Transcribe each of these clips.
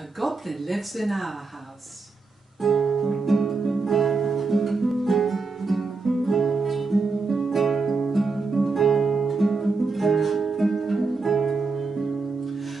A goblin lives in our house.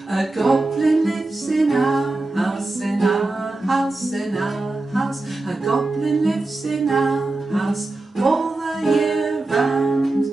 A goblin lives in our house, in our house, in our house. A goblin lives in our house all the year round.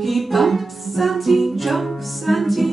He bumps and he jumps and he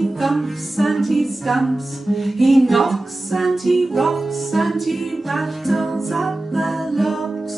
stumps. He knocks and he rocks and he rattles at the locks.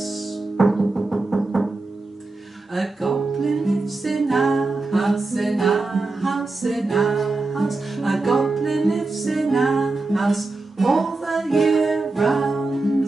A goblin lives in a house, in a house, in a house. A goblin lives in a house all the year round,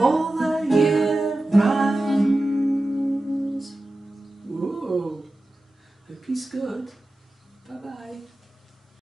all the year round. Whoa, hope he's good. Bye-bye.